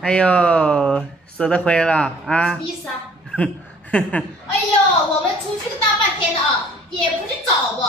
哎呦，舍得回来了啊？什么意思啊？哎呦，我们出去个大半天了啊，也不去找不？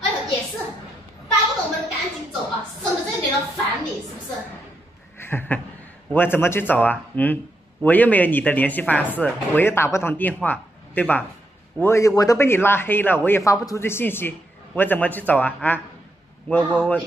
哎呦，也是，巴不得我们赶紧走啊，省得这里人烦你，是不是？我怎么去找啊？嗯，我又没有你的联系方式，我又打不通电话，对吧？我我都被你拉黑了，我也发不出去信息，我怎么去找啊？啊，我我我，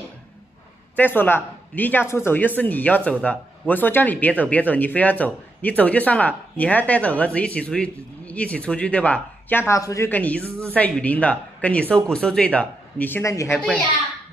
再说了，离家出走又是你要走的。我说叫你别走，别走，你非要走，你走就算了，你还带着儿子一起出去，一起出去，对吧？让他出去跟你日日晒雨淋的，跟你受苦受罪的，你现在你还不？对呀，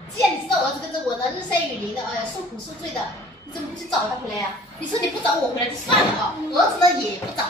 既然你知道儿子跟着我的日晒雨淋的，哎呀，受苦受罪的，你怎么不去找他回来呀？你说你不找我回来就算了啊，儿子呢也不找，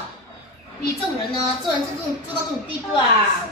你这种人呢，做人就这种做到这种地步啊？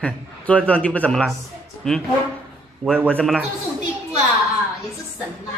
哼，做到这种地步怎么了？嗯，我我怎么了？做到这种地步啊啊，也是神呐！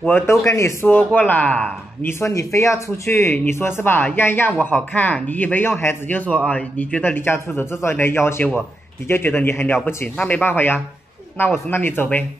我都跟你说过啦，你说你非要出去，你说是吧？让让我好看，你以为用孩子就说啊？你觉得离家出走这招来要挟我，你就觉得你很了不起？那没办法呀，那我说那你走呗，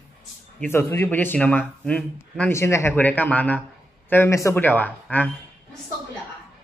你走出去不就行了吗？嗯，那你现在还回来干嘛呢？在外面受不了啊啊？受不了啊！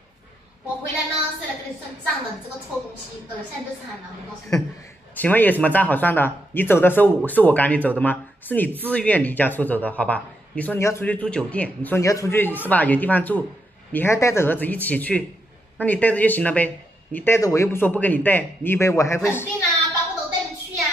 我回来呢是来跟你算账的，你这个臭东西，等下你就惨了，我告诉你。请问有什么账好算的？你走的时候是我赶你走的吗？是你自愿离家出走的，好吧？你说你要出去住酒店，你说你要出去是吧？有地方住，你还带着儿子一起去，那你带着就行了呗。你带着我又不说不给你带，你以为我还会？肯定啊，巴不得我带你去呀，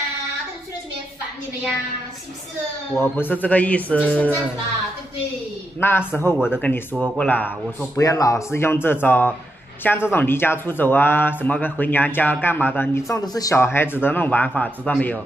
带你去了这边烦你了呀，是不是？我不是这个意思。就是这样子啦，对不对？那时候我都跟你说过了，我说不要老是用这招。像这种离家出走啊，什么个回娘家干嘛的，你这种都是小孩子的那种玩法，知道没有？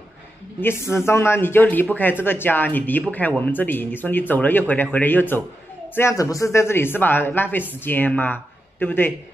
你始终呢，你就离不开这个家，你离不开我们这里。你说你走了又回来，回来又走，这样子不是在这里是吧？浪费时间吗？对不对？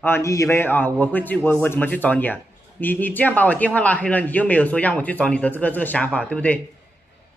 啊，你以为啊，我会去我我怎么去找你啊？你你这样把我电话拉黑了，你就没有说让我去找你的这个这个想法，对不对？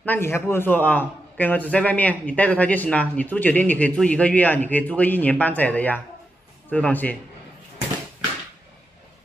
那你还不如说啊，跟儿子在外面，你带着他就行了。你住酒店，你可以住一个月啊，你可以住个一年半载的呀。这个东西，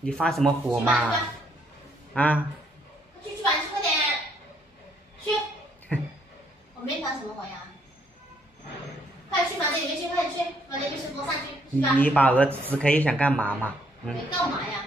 你发什么火嘛？啊？去去吧，你快点，去。我没发什么火呀。快去房间里面去，快点去，房间浴室拖上去。你你把儿子支开又想干嘛嘛？干嘛呀？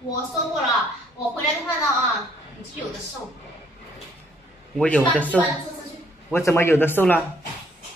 我说过了，我回来的话呢啊，你是有的受。我有的受。我怎么有的受了？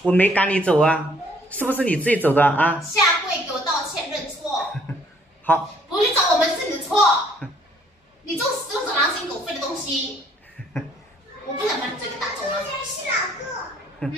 我没赶你走啊，是不是你自己走的啊？下跪给我道歉认错。好，不去找我们是你的错。你这种这种狼心狗肺的东西，想把你嘴给打肿了。是哪个？嗯，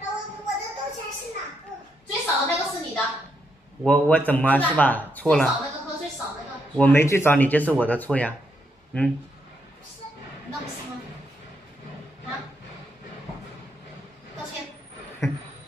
我我的东西是哪个？最少的那个是你的。我我怎么是吧？错了。最少那个和最少那个。我没去找你就是我的错呀。嗯。是，那不是吗？啊？道歉。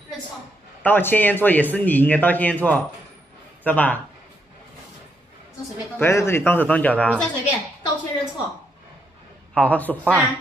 认错。道歉认错也是你应该道歉认错，知道吧？不要在这里动手动脚的啊！我再随便道歉认错，好好说话。三、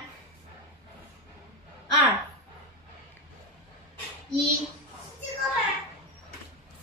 二、一。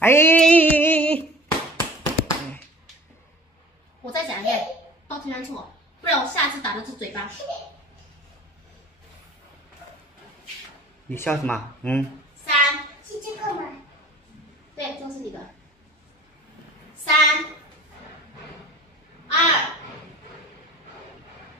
哎！我再讲一遍，道歉认错，不然我下次打的是嘴巴。你笑什么？嗯。三。是这个吗？对，就是你的。三。二，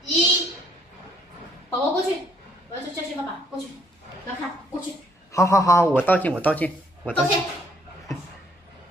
一宝宝过去，我要去叫训爸爸过去，不要看，过去。好好好，我道歉，我道歉，我道歉。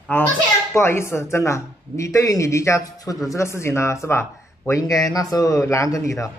啊，不好意思，真的，你对于你离家出走这个事情呢，是吧？我应该那时候拦着你的，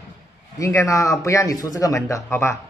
应该呢不让你出这个门的，好吧？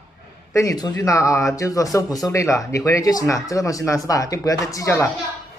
对你出去呢啊，就是说受苦受累了，你回来就行了。这个东西呢，是吧？就不要再计较了，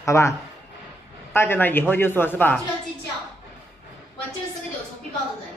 好吧？大家呢以后就说是吧？不要计较，我就是个有仇必报的人。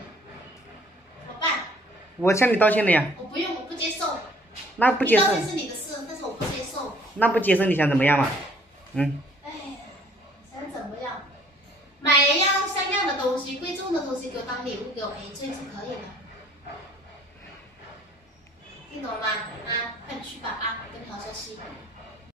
我向你道歉了呀。我不用，我不接受。那不接受。是你的事，但是我不接受。那不接受，你想怎么样嘛？嗯。哎，想怎么样？买一样像样的东西，贵重的东西给我当礼物，给我赔罪就可以了。听懂了吗？啊，快去吧啊！跟你好消息。